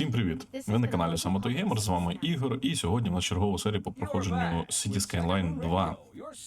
Всім привіт! Ви на каналі Самотогеймер, з вами Ігор, і сьогодні в нас чергова серія по проходженню City Skyline 2.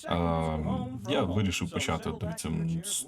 Е, я вирішив почати дивіться, з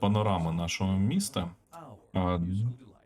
панорами нашого міста. Е,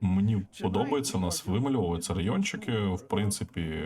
мені подобається, у нас вимальовуються райончики, в принципі,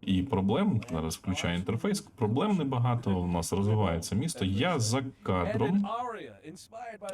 і проблем. Зараз включаю інтерфейс. Проблем небагато. У нас розвивається місто. Я за кадром.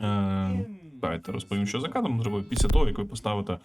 Е, Давайте розповім, що за кадром зробив після того, як ви поставите а,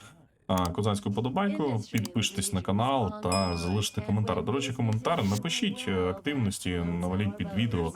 козацьку подобайку, підпишитесь на канал та залишите коментар. До речі, коментар напишіть е, активності, наваліть під відео,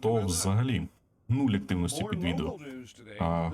то взагалі нуль активності під відео. А,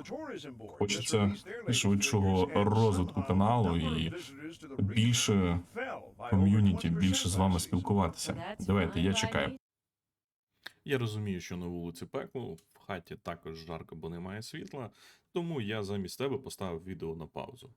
Хочеться швидшого розвитку каналу і більше ком'юніті, більше з вами спілкуватися. Давайте, я чекаю. Я розумію, що на вулиці пекло, в хаті також жарко, бо немає світла, тому я замість тебе поставив відео на паузу.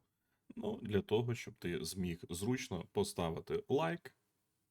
Ну, для того, щоб ти зміг зручно поставити лайк,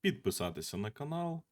підписатися на канал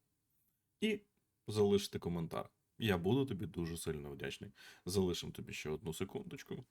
і залишити коментар. Я буду тобі дуже сильно вдячний. Залишимо тобі ще одну секундочку,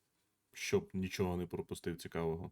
щоб нічого не пропустив цікавого.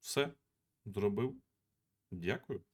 Все, зробив. Дякую.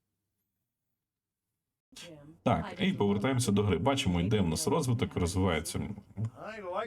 Так, і повертаємося до гри. Бачимо, йде в нас розвиток, розвивається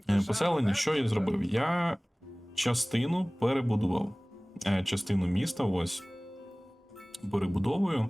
Е, поселення. Що я зробив? Я частину перебудував. Е, Частину міста ось перебудовую.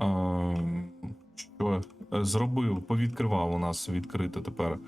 Е, Що зробив, повідкривав у нас відкрите тепер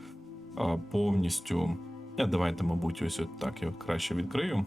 повністю. Я давайте, мабуть, ось так я краще відкрию.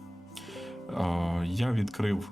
Я відкрив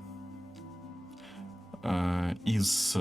із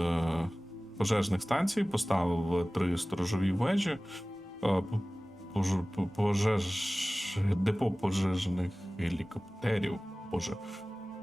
пожежних станцій, поставив три сторожові вежі. е, по- пож- по- пожеж... депо пожежних гелікоптерів. Боже.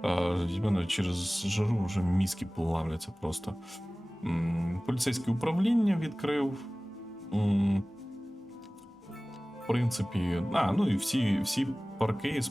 Е, мене через жару вже мізки плавляться просто. Поліцейське управління відкрив. В принципі, а, ну і всі, всі парки з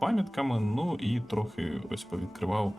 пам'ятками, ну і трохи ось повідкривав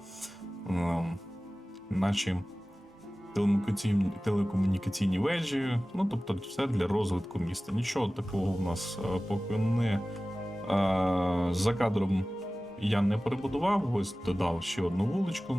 ем, наші телекомунікаційні, вежі. Ну, тобто, все для розвитку міста. Нічого такого у нас е, поки не е, за кадром я не перебудував. Ось додав ще одну вуличку,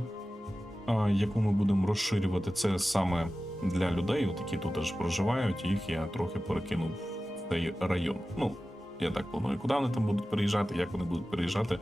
е, яку ми будемо розширювати. Це саме для людей, от які тут аж проживають. Їх я трохи перекинув в цей район. Ну, я так планую. Куди вони там будуть переїжджати, як вони будуть переїжджати,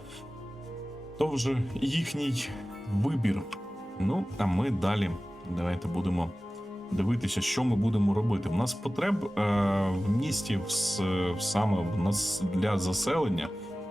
то вже їхній вибір. Ну, а ми далі давайте будемо дивитися, що ми будемо робити. У нас потреб е, в місті в, саме в нас для заселення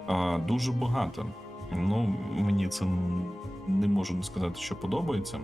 е, дуже багато. Ну, мені це не можу не сказати, що подобається.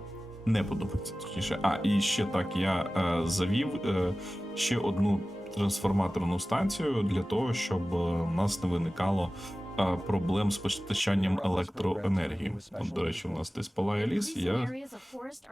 Не подобається, точніше. А, і ще так я е, завів е, ще одну трансформаторну станцію для того, щоб е, у нас не виникало е, проблем з постачанням електроенергії. От, до речі, у нас десь палає ліс. Я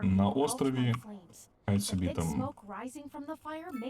на острові, хай собі там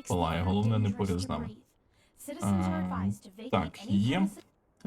палає, головне не поряд з нами. А, так, є.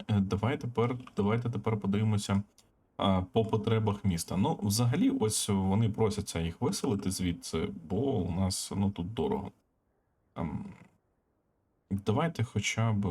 Е, Давай тепер, давайте тепер подивимося а, по потребах міста. Ну, взагалі, ось вони просяться їх виселити звідси, бо у нас ну тут дорого. Ем, давайте хоча б,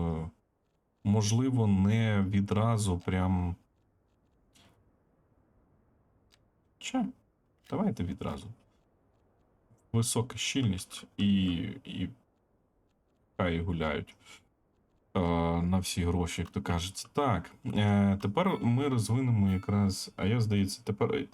можливо, не відразу прям. Чи? Давайте відразу. Висока щільність і, і хай гуляють е, на всі гроші, як то кажеться. Так, е, тепер ми розвинемо якраз. А я здається, тепер. е.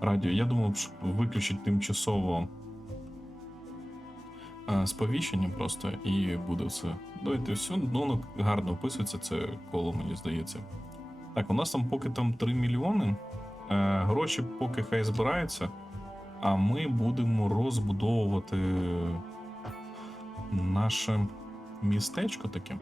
Радіо. Я думав, що виключить тимчасово е, сповіщення просто і буде все. Давайте все, ну гарно описується, це коло, мені здається. Так, у нас там поки там 3 мільйони. Е, гроші поки хай збираються, а ми будемо розбудовувати наше містечко таке.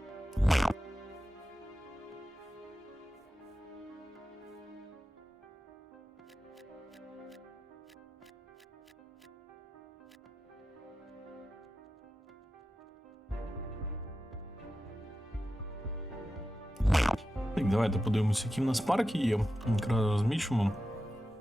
Так, давайте подивимося, які в нас парки є. Якраз розмічимо.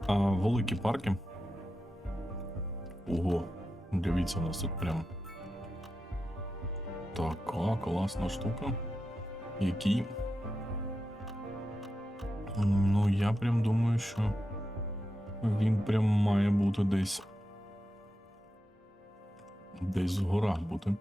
А, великі парки. Ого, дивіться, у нас тут прям така класна штука. Який Ну, я прям думаю, що він прям має бути десь. Десь в горах бути.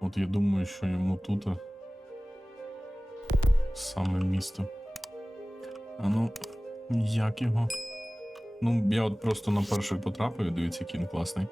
От я думаю, що йому тут саме місто. А ну, як його? Ну, я от просто на перший потрапив, і дивіться, який він класний.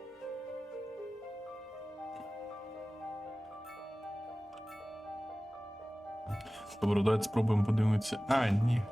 Добре, давайте спробуємо подивитися. А, ні.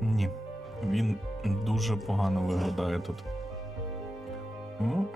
Ні. Він дуже погано виглядає тут. Ну,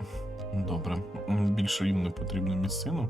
добре. Більше їм не потрібно місцину.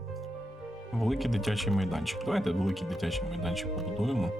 Великий дитячий майданчик. Давайте великий дитячий майданчик побудуємо.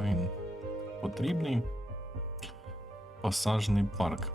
Він потрібний. Пасажний парк.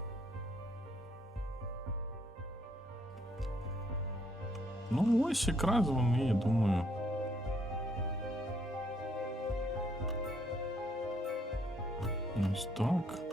Ну, ось якраз вони, я думаю. Ось так.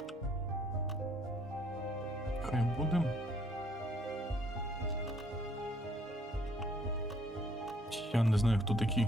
Хто такі.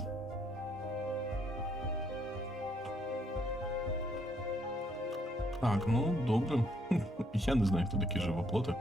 Так, ну добре. Я не знаю, хто такі живоплоти.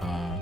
А,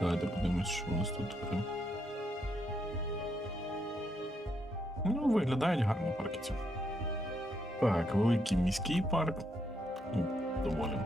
давайте подивимось, що у нас тут. Ну, виглядають гарно паркіці. Так, великий міський парк. Ну, доволі.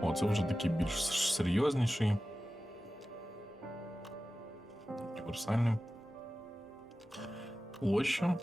О, це вже такий більш серйозніший. Універсальний. Площа.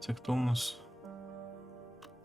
Це хто у нас?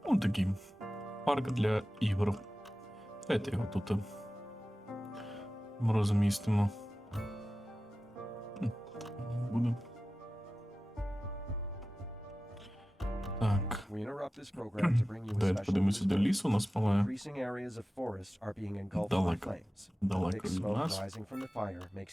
Ну, такий парк для ігор. Давайте його тут е, розмістимо. Буде. Так. Давайте подивимося, news де bulletin. ліс у нас палає. Далеко. Далеко від нас.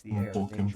Ну, поки.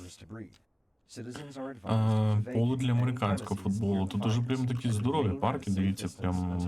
А, поле для американського футболу. Тут fires прям такі здорові парки, дивіться, прям.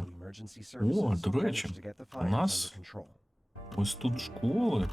О, до речі, у нас. Ось тут школи.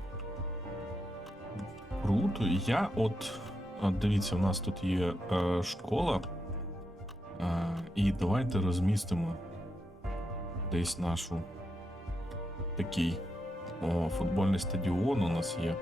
Круто. Я от. Дивіться, у нас тут є е, школа. Е, і давайте розмістимо десь нашу такий о, футбольний стадіон у нас є.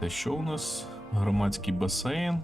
Це що у нас? Громадський басейн, е,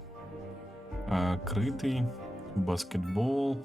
критий, баскетбол.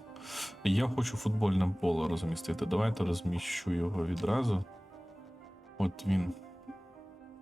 Я хочу футбольне поле розмістити. Давайте розміщу його відразу. От він.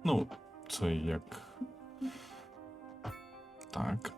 Ну, це як. Так.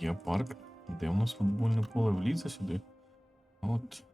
Є парк. Де у нас футбольне поле влізе сюди? От.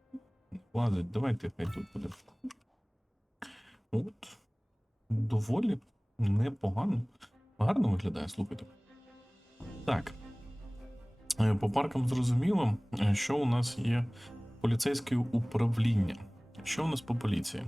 не Влазить. Давайте хай тут буде. От. Доволі непогано. Гарно виглядає, слухайте. Так. Е, По паркам зрозуміло, е, що у нас є поліцейське управління. Що у нас по поліції?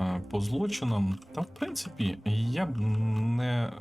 Е, По злочинам, та в принципі, я б не,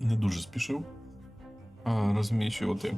не дуже спішив е, розміщувати.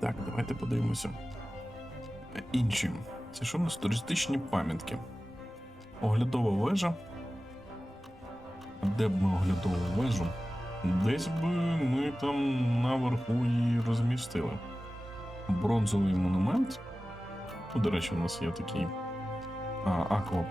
Так, давайте подивимося. Інші. Це що у нас туристичні пам'ятки? Оглядова вежа. Де б ми оглядову вежу? Десь би ми там наверху її розмістили. Бронзовий монумент. Ну, до речі, у нас є такий а, аква.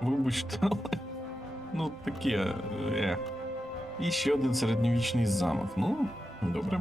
Вибачте, але ну таке. Е. І ще один середньовічний замок. Ну, добре.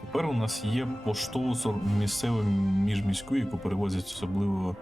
Тепер у нас є поштово сор- місцеве міжміську, яку перевозять особливо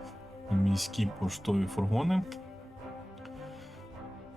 міські поштові фургони.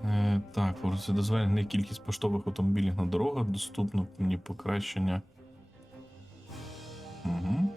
Е, так, це дозволяє кількість поштових автомобілів на дорогах, доступно мені покращення. Угу.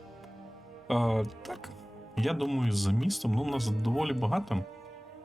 А, так, я думаю, за містом ну, у нас доволі багато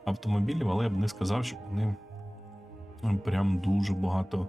автомобілів, але я б не сказав, що вони прям дуже багато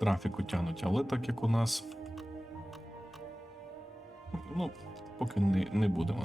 трафіку тянуть. Але так як у нас. Ну, поки не, не будемо.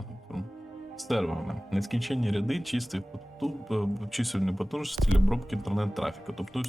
Серверна. Нескінченні ряди чистих поту- е, чисельної потужності для обробки інтернет-трафіку, тобто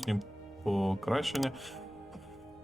покращення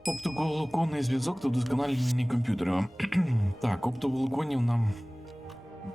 Оптоволоконний зв'язок та вдосконалення комп'ютера. так, оптоволоконів нам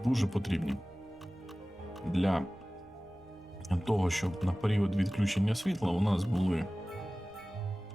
дуже потрібні для того, щоб на період відключення світла у нас були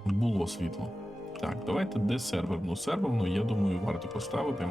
було світло. Так, давайте де серверну. Серверну, я думаю, варто поставити.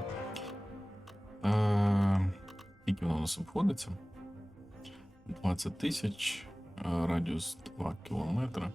Е, Скільки воно у нас обходиться? 20 тисяч, е, радіус 2 кілометри.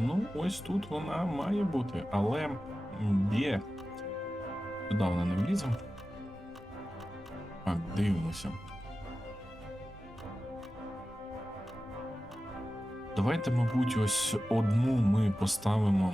Ну, ось тут вона має бути, але де? Сюди вона не влізе. Так, дивимося. Давайте, мабуть, ось одну ми поставимо.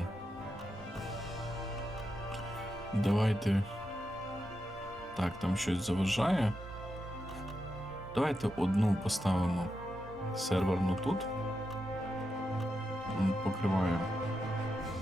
Давайте. Так, там щось заважає. Давайте одну поставимо серверну тут. М, Покриваю.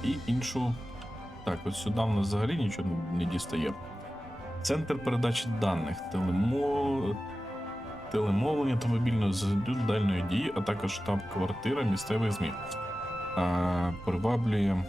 І іншу. Так, ось сюди в нас взагалі нічого не дістає. Центр передачі даних, телемо... телемовлення та мобільного зв'язку дальної дії, а також штаб-квартира місцевих ЗМІ. А, приваблює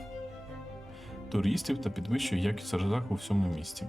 туристів та підвищує якість зв'язку у всьому місті.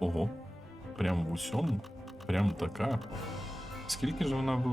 Ого, прям в усьому? Прям така. Скільки ж вона в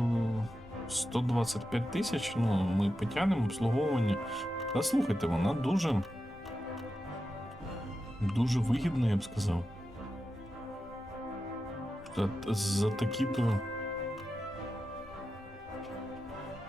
125 тисяч? Ну, ми потягнемо обслуговування. Та слухайте, вона дуже. Дуже вигідна, я б сказав. За, за такі-то.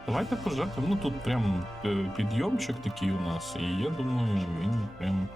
Давайте пожертвуємо. Ну тут прям е, підйомчик такий у нас, і я думаю, він прям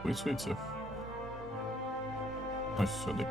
вписується. Ось сюди.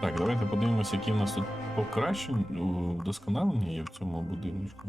Так, давайте подивимося, які в нас тут покращень, у, вдосконалення є в цьому будиночку.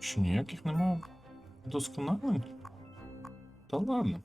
Чи ніяких немає вдосконалень? Та ладно.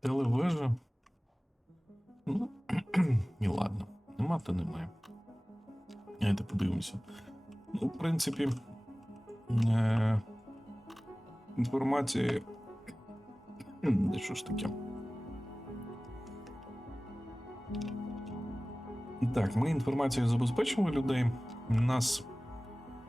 Телевежа. Ну, і ладно. Нема, то немає. Давайте подивимося. Ну, в принципі, е- інформація. Де що ж таке? Так, ми інформацією забезпечимо людей. У нас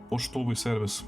поштовий сервіс.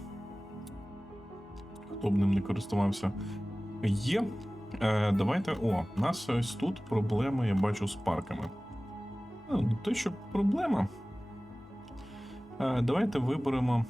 Хто б ним не користувався, є. Е, давайте. О, у нас ось тут проблеми, я бачу, з парками. Ну, те, що проблема. Е, давайте виберемо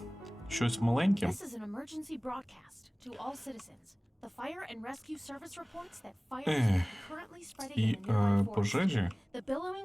щось маленьке. This is an emergency broadcast to all citizens. The fire and rescue service reports that fires Ех, currently spreading І е, пожежі.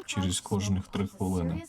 Через кожних три хвилини.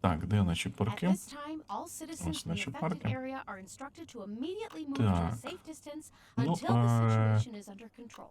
Так, де наші парки? this time, all citizens Ось in the наші affected парки. area are instructed to immediately move to a Так. safe distance Ну, until the е, situation is under control.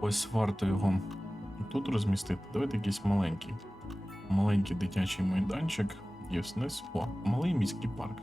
Ось варто його тут розмістити. Давайте якийсь маленький. Маленький дитячий майданчик. Є снес. О, малий міський парк.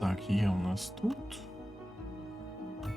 Так, є у нас тут.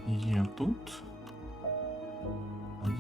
Є тут.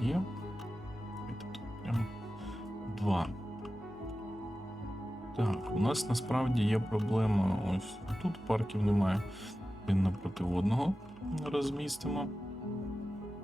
Є. Давайте тут прям два. Так, у нас насправді є проблема. Ось тут парків немає. Він напроти одного розмістимо.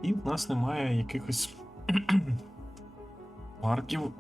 І в нас немає якихось парків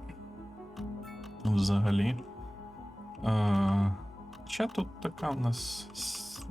взагалі. А, Хоча тут така у нас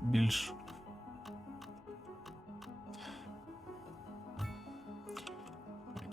більш.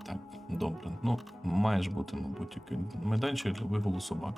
Так, добре. Ну, має ж бути, мабуть, який майданчик для вигулу собак.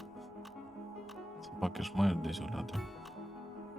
Собаки ж мають десь гуляти.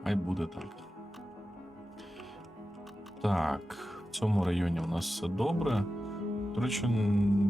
Хай буде так. Так, в цьому районі у нас все добре. До речі,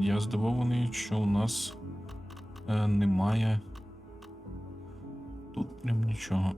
я здивований, що у нас е, немає. Тут прям нічого.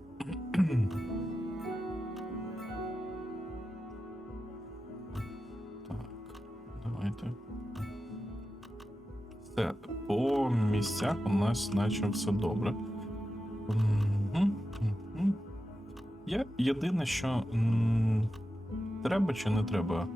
Давайте. Все, по місцях у нас наче все добре. Я єдине, що треба чи не треба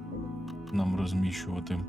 нам розміщувати.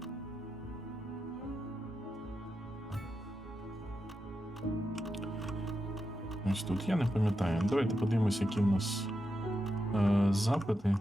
Ось тут я не пам'ятаю. Давайте подивимося, які в нас е, запити.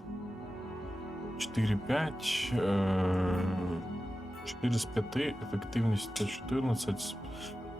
4-5. Е, 4 з 5, ефективність Т14.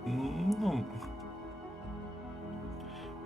Ну.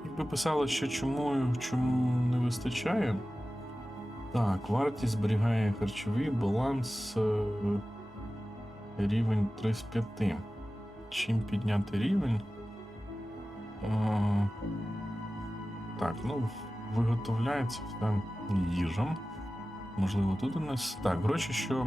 Якби писало, що чому, чому не вистачає. Так, вартість зберігає харчовий баланс е, рівень 3 з 5. Чим підняти рівень? Е, так, ну, виготовляється все їжа. Можливо, тут у нас. Так, гроші, що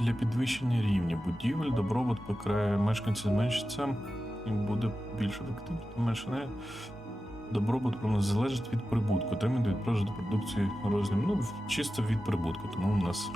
для підвищення рівня будівель, добробут покрає мешканців зменшиться і буде більш ефективно, менше. Добробут про нас залежить від прибутку, отримання від продажу продукції розмір. Ну, чисто від прибутку, тому у нас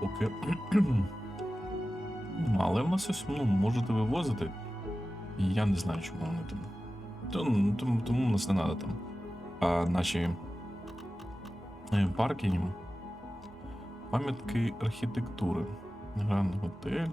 поки. Але в нас ось, ну, можете вивозити. І я не знаю, чому вони там. То- Тому, тому у нас не треба там. А наші парки. Пам'ятки архітектури. Гранд готель.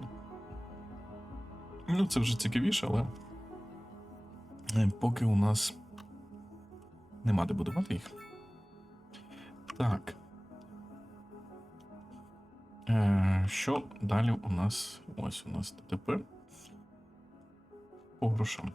Ну, це вже цікавіше, але. е, Поки у нас нема де будувати їх. Так. Е, що далі у нас? Ось у нас ТТП. По грошам.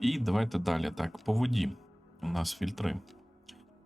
І давайте далі. Так, по воді. У нас фільтри.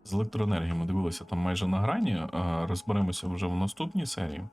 З електроенергією ми дивилися там майже на грані. Розберемося вже в наступній серії.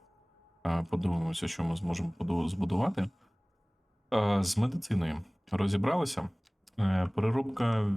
Подивимося, що ми зможемо збудувати. З медициною розібралися. Е, Переробка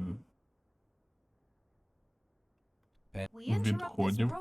Відходів.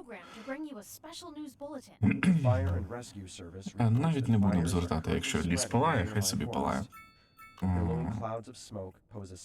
Е, Навіть не будемо звертати, якщо ліс палає, хай собі палає.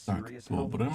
Так, добре.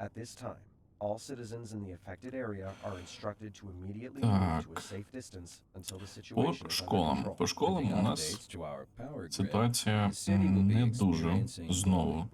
At this time, all citizens in the affected area are instructed to immediately move to a safe distance until the По situation is under школам. control. По школам у нас ситуація не дуже знову.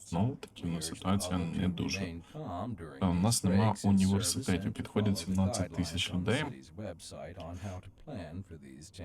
Знову таки у нас ситуація не дуже. У нас нема університетів, підходять 17 тисяч людей.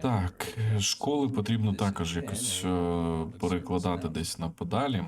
Так, школи потрібно також якось е, перекладати десь на подалі.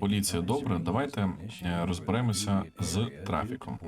Поліція добре, давайте е, розберемося з трафіком.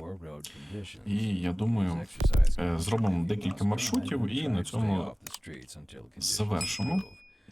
І я думаю, е, зробимо декілька маршрутів і на цьому завершимо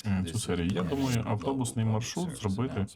е, цю серію. Я думаю, автобусний маршрут зробити.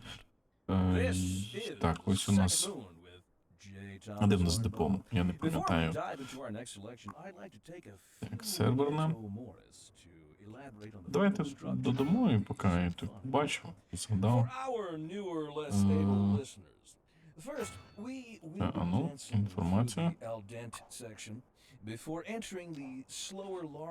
е, Так, ось у нас. А де в нас депо? Я не пам'ятаю. Так, серверна. Давайте додамо і поки я тут бачу, згадав. Е, а ну, інформація.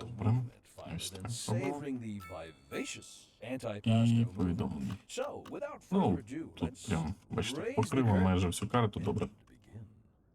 Добре. Ось так І повідомлення. Ну, тут прям, бачите, покрило майже всю карту, добре.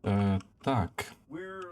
Е, так, Автобуси.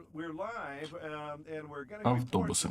Автобуси.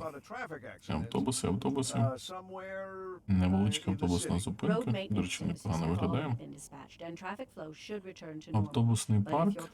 автобуси, автобуси. Uh, Невеличка автобусна зупинка. До речі, непогано виглядає. Автобусний парк.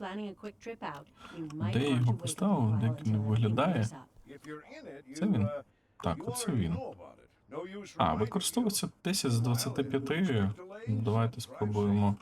Де я його поставив, де він виглядає? Це він. Так, оце він. А, використовується 10 з 25. Давайте спробуємо.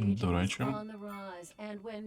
До речі,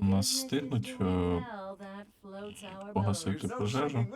нас встигнуть, е, погасити пожежу.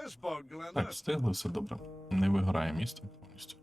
Так, встигли, все добре. Не виграє місто повністю.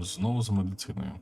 Знову з медициною.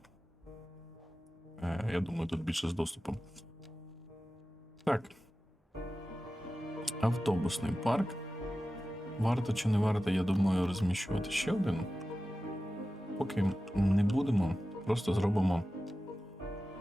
Е, я думаю, тут більше з доступом. Так. Автобусний парк. Варто чи не варто, я думаю, розміщувати ще один. Поки не будемо, просто зробимо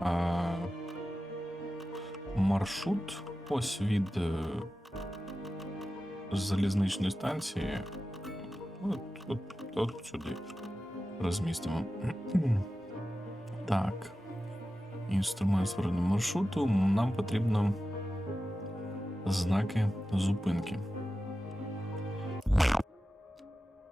а, маршрут ось від е, залізничної станції. От, от, от сюди розмістимо. Так. Інструмент створення маршруту. Нам потрібно знаки зупинки.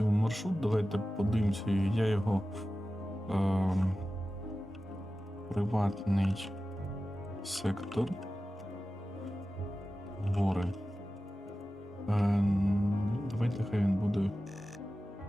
Дорозмітив маршрут. Давайте подивимося. Я його е, приватний сектор. Гори. Е, давайте хай він буде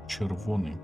червоний.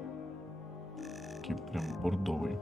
Такий прям бордовий.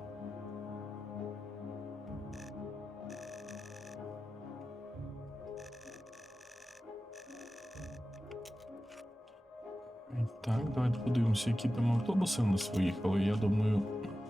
Давайте подивимося, які там автобуси в нас виїхали. Я думаю,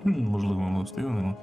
можливо, ми встигнемо.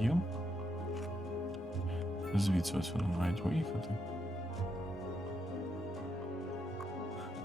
Є. Звідси ось вони мають виїхати.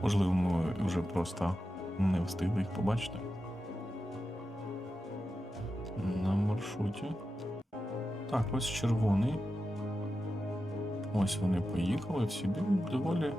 Можливо, ми вже просто не встигли їх побачити. На маршруті. Так, ось червоний. Ось вони поїхали, всі доволі.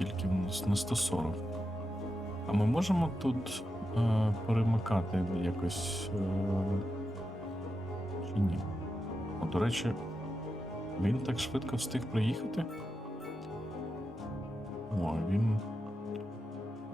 Скільки в нас на 140. А ми можемо тут е, перемикати якось. Е, чи ні? О, до речі, він так швидко встиг приїхати. О, він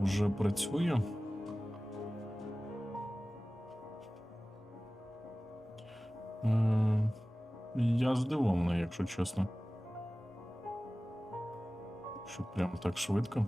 вже працює. М, Я здивований, якщо чесно. Що прям так швидко.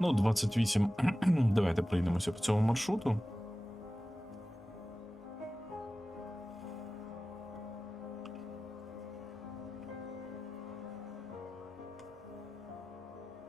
Ну, 28. Давайте пройдемося по цьому маршруту.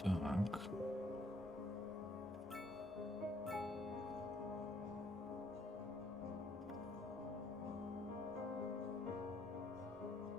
Так.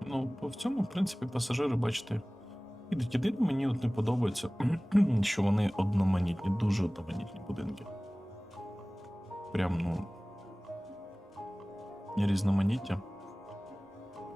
Ну, по цьому, в принципі, пасажири, бачите, ідуть. Єдине мені от не подобається, що вони одноманітні, дуже одноманітні будинки. Прям, ну. Різноманіття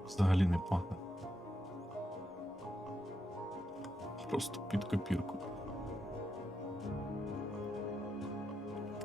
взагалі не пахне. Просто під копірку.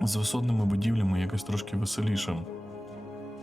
З висотними будівлями якось трошки веселіше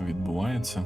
відбувається.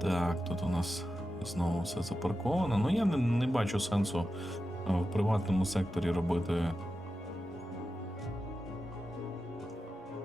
Так, тут у нас знову все запарковано. Ну я не, не бачу сенсу е, в приватному секторі робити.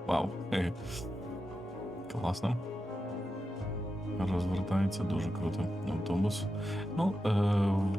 Вау, хе. Класно. Розвертається дуже круто автобус. Ну, е,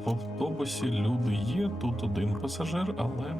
в автобусі люди є, тут один пасажир, але.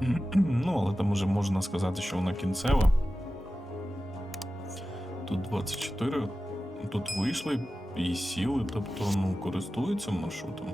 Ну, але там уже можна сказати, що вона кінцева. Тут 24 тут вийшли і сіли, тобто ну, користуються маршрутом.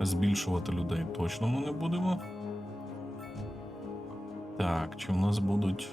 Збільшувати людей точно ми не будемо. Так, чи в нас будуть.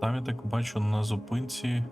Там я так бачу на зупинці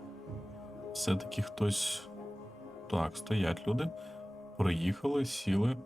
все-таки хтось. Так, стоять люди. Приїхали, сіли.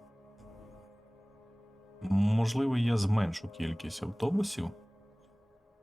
Можливо, я зменшу кількість автобусів,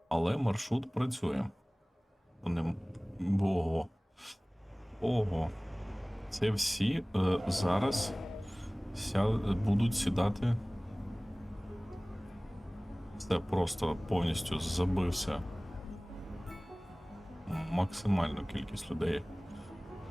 але маршрут працює. Вони... Ого. Це всі е, зараз ся... будуть сідати. Це просто повністю забився. Максимальну кількість людей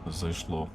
зайшло.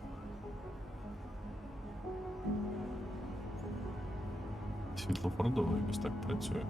Світлофордово якось так працює.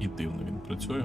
І дивно він працює.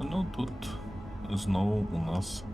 Ну тут знову у нас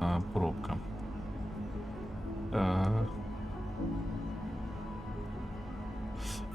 а, пробка. А,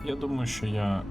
я думаю, що я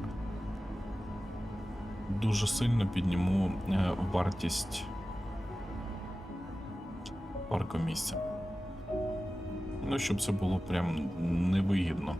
дуже сильно підніму е, вартість паркомісця. Ну, щоб це було прям невигідно.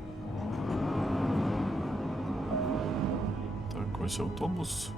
Так, ось автобус.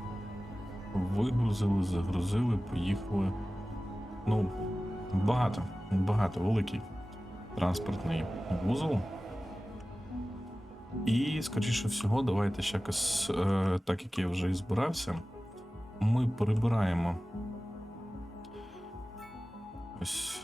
Вигрузили, загрузили, поїхали. Ну, багато, багато, великий транспортний вузол. І, скоріше всього, давайте ще якось, е, так як я вже і збирався, ми перебираємо. Ось.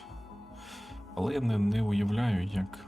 Але я не, не уявляю, як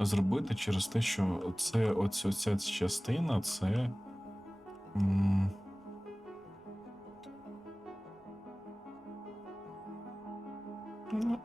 зробити через те, що це оця ця частина, це. м, Ну,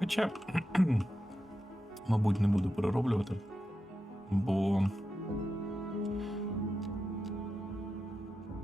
хоча, мабуть, не буду перероблювати, бо.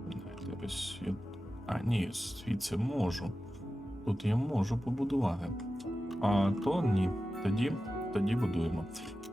Знаєте, я. А, ні, звідси можу. Тут я можу побудувати. А то ні. Тоді, тоді будуємо.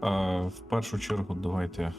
А, в першу чергу, давайте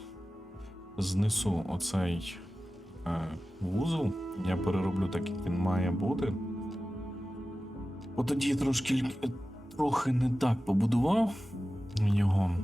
знесу оцей е, вузол. Я перероблю так, як він має бути. От тоді я трошки трохи не так побудував його.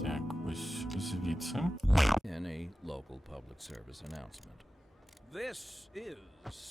Так, ось звідси. in local public service announcement. This is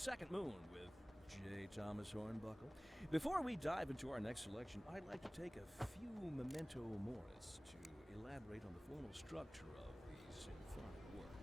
Second Moon with J. Thomas Hornbuckle. Before we dive into our next selection, I'd like to take a few memento moris to elaborate on the formal structure of the symphonic work.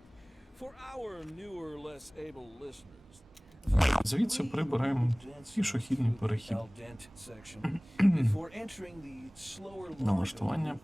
For our newer, less able listeners, Звідси прибираємо пішохідний перехід. Налаштування.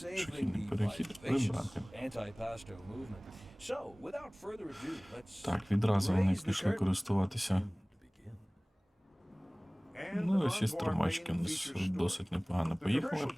Пішохідний перехід прибрати. Так, відразу вони пішли користуватися. Ну, і нас досить непогано поїхали.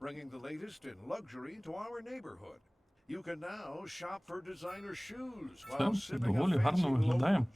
Bringing the latest in luxury to our neighborhood. You can now shop for designer shoes while Все, sipping a доволі гарно fancy виглядає.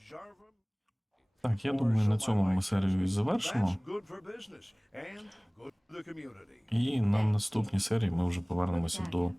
Так, я думаю, на цьому ми серію і завершимо. І на наступній серії ми вже повернемося до.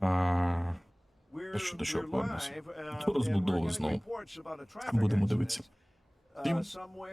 А, We're- що uh, До розбудови знову. reports about a traffic Будемо дивитися. Тім,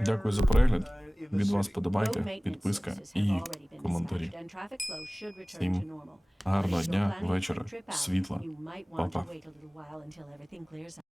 дякую за перегляд. uh, in the Від вас подобайте, подобайка, підписка і коментарі. Тім, гарного дня, вечора, світла. Па-па.